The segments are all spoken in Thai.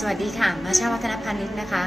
สวัสดีค่ะมาชาวัฒนพานิชนะคะ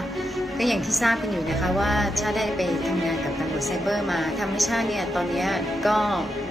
ก็อย่างที่ทราบกันอยู่นะคะว่าชาได้ไปทำงานกับตำรวจไซเบอร์มาทำให้ชาเนี่ยตอนนี้ก็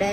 ได้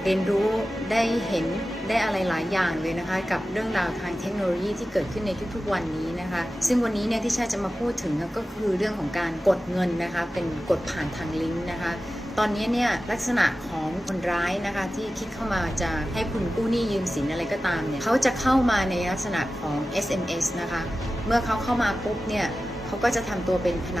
เรียนรู้ได้เห็นได้อะไรหลายอย่างเลยนะคะ กับเรื่องราวทางเทคโนโลยีที่เกิดขึ้นในทุกๆวันนี้นะคะ ซึ่งวันนี้เนี่ยที่ชาจะมาพูดถึงก็คือเรื่องของการกดเงินนะคะ เป็นกดผ่านทางลิงก์นะคะ ตอนนี้เนี่ยลักษณะของคนร้ายนะคะที่คิดเข้ามาจะให้คุณกู้หนี้ยืมสินอะไรก็ตามเนี่ยเขาจะเข้ามาในลักษณะของ SMS นะคะ เมื่อเขาเข้ามาปุ๊บเนี่ยเขาก็จะทำตัวเป็นธน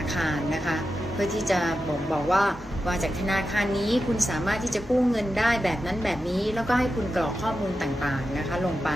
าคารนะคะ เพื่อที่จะบอกบอกว่าว่าจากธนาคารนี้คุณสามารถที่จะกู้เงินได้แบบนั้นแบบนี้ แล้วก็ให้คุณกรอกข้อมูลต่างๆนะคะลงไป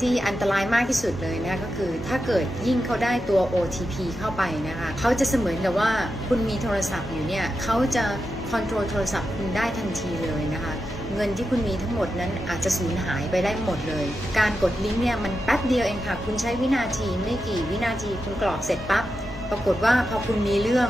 ที่อันตรายมากที่สุดเลยนะคะก็คือถ้าเกิดยิ่งเขาได้ตัว OTP เข้าไปนะคะเขาจะเสมือนกับว่าคุณมีโทรศัพท์อยู่เนี่ยเขาจะ คอนโทรลโทรศัพท์คุณได้ทันทีเลยนะคะ เงินที่คุณมีทั้งหมดนั้นอาจจะสูญหายไปได้หมดเลย การกดลิงก์เนี่ยมันแป๊บเดียวเองค่ะ คุณใช้วินาทีไม่กี่วินาทีคุณกรอกเสร็จปั๊บ ปรากฏว่าพอคุณมีเรื่อง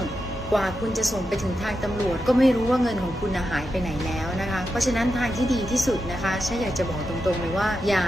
กว่าคุณจะส่งไปถึงทางตำรวจ ก็ไม่รู้ว่าเงินของคุณหายไปไหนแล้วนะคะ เพราะฉะนั้นทางที่ดีที่สุดนะคะฉันอยากจะบอกตรงๆเลยว่าอย่า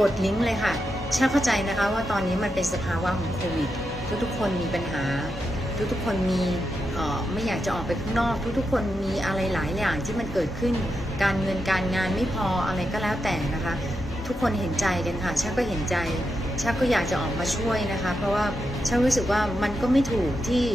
กดลิงก์เลยค่ะฉันเข้าใจนะคะว่าตอนนี้มันเป็นสภาวะของโควิดทุกๆคนมีปัญหา ทุกๆคนมีไม่อยากจะออกไปข้างนอก ทุกๆ คนมีอะไรหลายอย่างที่มันเกิดขึ้น การเงินการงานไม่พออะไรก็แล้วแต่นะคะ ทุกคนเห็นใจกันค่ะชักก็เห็นใจชักก็อยากจะออกมาช่วยนะคะ เพราะว่าชักรู้สึกว่ามันก็ไม่ถูกที่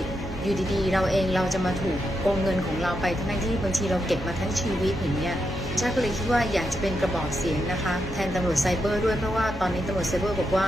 อยู่ดีๆ เราเองเราจะมาถูกโกงเงินของเราไปทั้งที่บางทีเราเก็บมาทั้งชีวิตอย่างเงี้ยฉันก็เลยคิดว่าอยากจะเป็นกระบอกเสียงนะคะ แทนตำรวจไซเบอร์ด้วยเพราะว่าตอนนี้ตำรวจไซเบอร์บอกว่า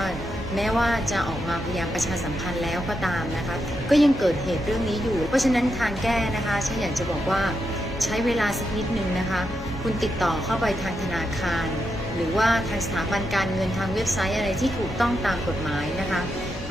แม้ว่าจะออกมาพยายามประชาสัมพันธ์แล้วก็ตามนะคะ ก็ยังเกิดเหตุเรื่องนี้อยู่ เพราะฉะนั้นทางแก้นะคะฉันอยากจะบอกว่าใช้เวลาสักนิดนึงนะคะ คุณติดต่อเข้าไปทางธนาคาร หรือว่าทางสถาบันการเงินทางเว็บไซต์อะไรที่ถูกต้องตามกฎหมายนะคะ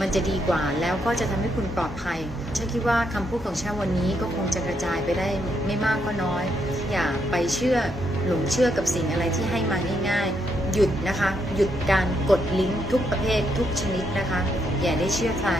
มันจะดีกว่าแล้วก็จะทำให้คุณปลอดภัยฉันคิดว่าคำพูดของชาวันนี้ก็คงจะกระจายไปได้ไม่มากก็น้อย อย่าไปเชื่อหลงเชื่อกับสิ่งอะไรที่ให้มาง่ายๆ หยุดนะคะ หยุดการกดลิงก์ทุกประเภททุกชนิดนะคะ อย่าได้เชื่อใคร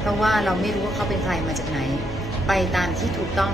เพราะว่าเราไม่รู้ว่าเขาเป็นใครมาจากไหน ไปตามที่ถูกต้อง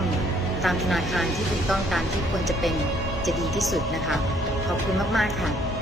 ตามธนาคารที่ถูกต้องตามที่ควรจะเป็นจะดีที่สุดนะคะ ขอบคุณมาก ๆ ค่ะ